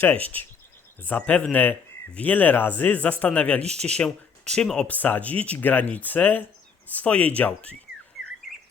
Cześć. Zapewne wiele razy zastanawialiście się, czym obsadzić granicę swojej działki.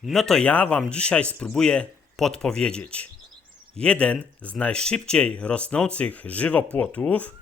No to ja Wam dzisiaj spróbuję podpowiedzieć. Jeden z najszybciej rosnących żywopłotów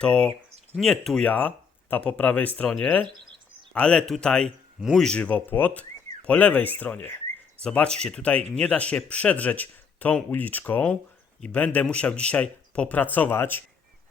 to nie tuja, ta po prawej stronie, ale tutaj mój żywopłot po lewej stronie. Zobaczcie, tutaj nie da się przedrzeć tą uliczką i będę musiał dzisiaj popracować,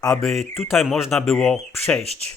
aby tutaj można było przejść.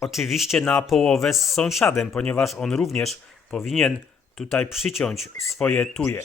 Oczywiście na połowę z sąsiadem, ponieważ on również powinien tutaj przyciąć swoje tuje.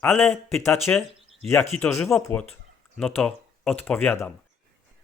Ale pytacie, jaki to żywopłot? No to odpowiadam.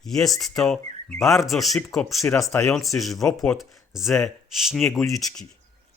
Jest to bardzo szybko przyrastający żywopłot ze śnieguliczki,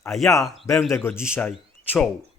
a ja będę go dzisiaj ciął.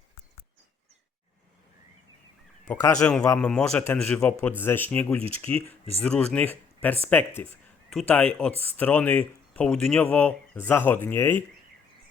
Pokażę Wam może ten żywopłot ze śnieguliczki z różnych perspektyw. Tutaj od strony południowo-zachodniej,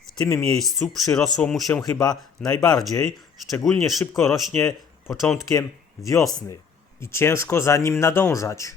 w tym miejscu przyrosło mu się chyba najbardziej, szczególnie szybko rośnie początkiem wiosny i ciężko za nim nadążać.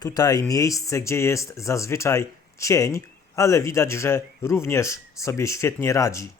Tutaj miejsce, gdzie jest zazwyczaj cień, ale widać, że również sobie świetnie radzi.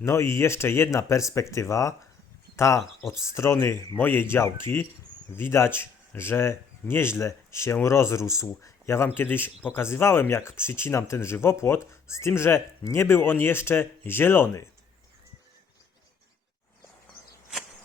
No i jeszcze jedna perspektywa, ta od strony mojej działki. Widać, że nieźle się rozrósł. Ja Wam kiedyś pokazywałem, jak przycinam ten żywopłot, z tym, że nie był on jeszcze zielony.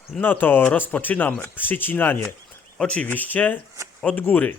No to rozpoczynam przycinanie. Oczywiście od góry.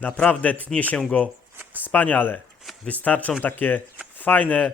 Naprawdę tnie się go wspaniale. Wystarczą takie fajne,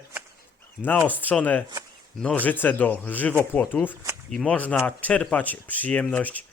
naostrzone nożyce do żywopłotów i można czerpać przyjemność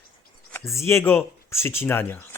z jego przycinania.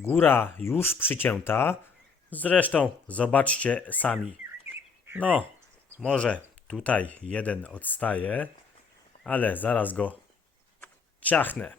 Góra już przycięta. Zresztą zobaczcie sami. No, może tutaj jeden odstaje, ale zaraz go ciachnę.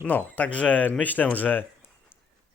No, także myślę, że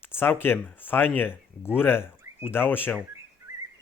całkiem fajnie górę udało się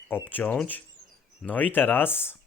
obciąć. No i teraz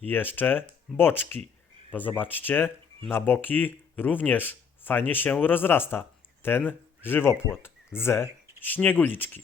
jeszcze boczki. Bo zobaczcie, na boki również fajnie się rozrasta ten żywopłot ze śnieguliczki.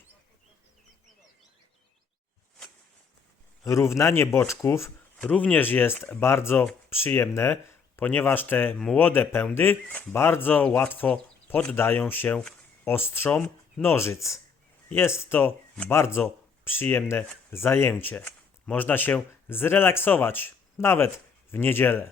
Równanie boczków również jest bardzo przyjemne, ponieważ te młode pędy bardzo łatwo poddają się ostrzom nożyc. Jest to bardzo przyjemne zajęcie. Można się zrelaksować nawet w niedzielę.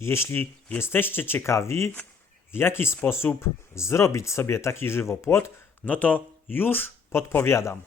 Jeśli jesteście ciekawi, w jaki sposób zrobić sobie taki żywopłot, no to już podpowiadam.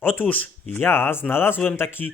Otóż ja znalazłem taki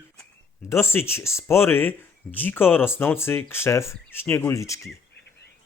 dosyć spory, dziko rosnący krzew śnieguliczki.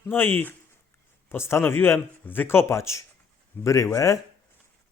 No i postanowiłem wykopać bryłę.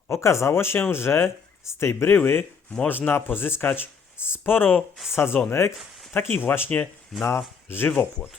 Okazało się, że z tej bryły można pozyskać sporo sadzonek, takich właśnie na żywopłot.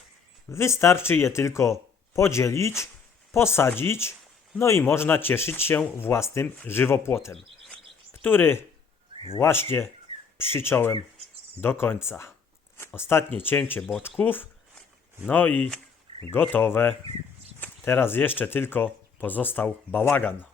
Wystarczy je tylko podzielić, posadzić, no i można cieszyć się własnym żywopłotem, który właśnie przyciąłem do końca. Ostatnie cięcie boczków. No i gotowe. Teraz jeszcze tylko pozostał bałagan.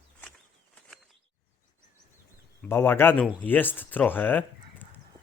Bałaganu jest trochę,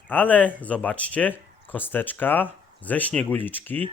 ale zobaczcie, kosteczka ze śnieguliczki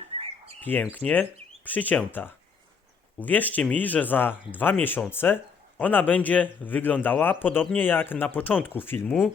pięknie przycięta. Uwierzcie mi, że za dwa miesiące ona będzie wyglądała podobnie jak na początku filmu.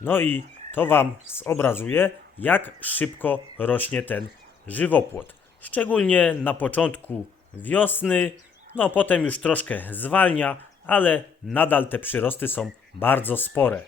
No i to Wam zobrazuje, jak szybko rośnie ten żywopłot. Szczególnie na początku wiosny, no potem już troszkę zwalnia, ale nadal te przyrosty są bardzo spore.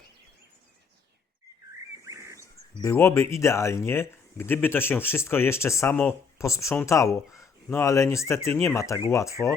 Byłoby idealnie, gdyby to się wszystko jeszcze samo posprzątało. No ale niestety nie ma tak łatwo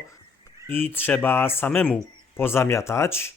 i trzeba samemu pozamiatać,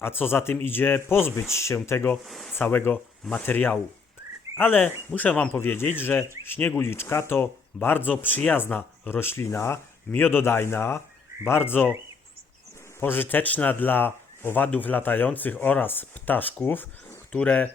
a co za tym idzie, pozbyć się tego całego materiału. Ale muszę Wam powiedzieć, że śnieguliczka to bardzo przyjazna roślina, miododajna, bardzo pożyteczna dla owadów latających oraz ptaszków, które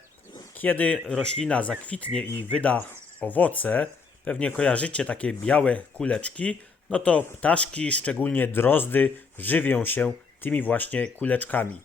kiedy roślina zakwitnie i wyda owoce, pewnie kojarzycie takie białe kuleczki, no to ptaszki, szczególnie drozdy, żywią się tymi właśnie kuleczkami.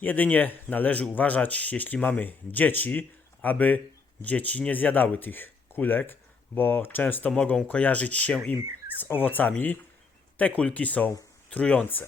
Jedynie należy uważać, jeśli mamy dzieci, aby dzieci nie zjadały tych kulek, bo często mogą kojarzyć się im z owocami. Te kulki są trujące.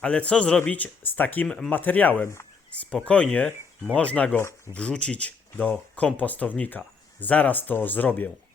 Ale co zrobić z takim materiałem? Spokojnie można go wrzucić do kompostownika. Zaraz to zrobię.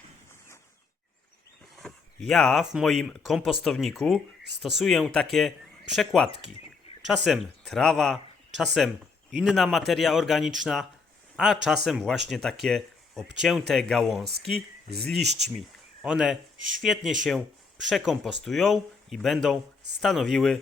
Ja w moim kompostowniku stosuję takie przekładki. Czasem trawa, czasem inna materia organiczna, a czasem właśnie takie obcięte gałązki z liśćmi. One świetnie się przekompostują i będą stanowiły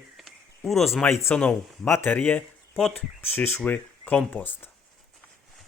urozmaiconą materię pod przyszły kompost.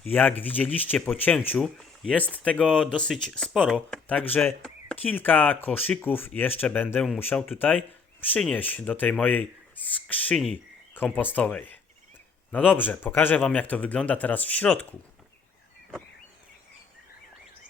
Jak widzieliście po cięciu, jest tego dosyć sporo, także kilka koszyków jeszcze będę musiał tutaj przynieść do tej mojej skrzyni kompostowej. No dobrze, pokażę Wam jak to wygląda teraz w środku.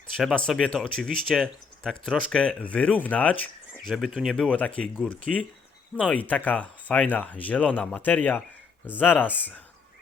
Trzeba sobie to oczywiście tak troszkę wyrównać, żeby tu nie było takiej górki. No i taka fajna zielona materia zaraz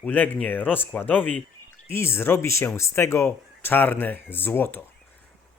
ulegnie rozkładowi i zrobi się z tego czarne złoto.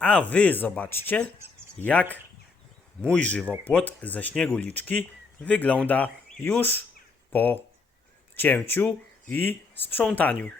A wy zobaczcie, jak mój żywopłot ze śnieguliczki wygląda już po cięciu i sprzątaniu.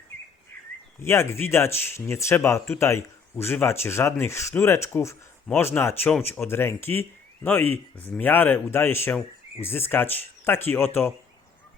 Jak widać, nie trzeba tutaj używać żadnych sznureczków, można ciąć od ręki, no i w miarę udaje się uzyskać taki oto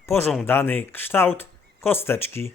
pożądany kształt kosteczki.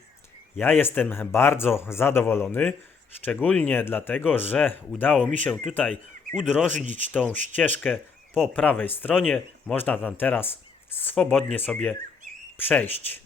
Ja jestem bardzo zadowolony, szczególnie dlatego, że udało mi się tutaj udrożnić tą ścieżkę po prawej stronie. Można tam teraz swobodnie sobie przejść.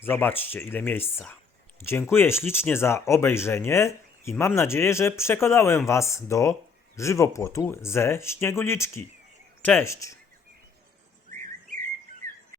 Zobaczcie, ile miejsca. Dziękuję ślicznie za obejrzenie i mam nadzieję, że przekonałem Was do żywopłotu ze śnieguliczki. Cześć!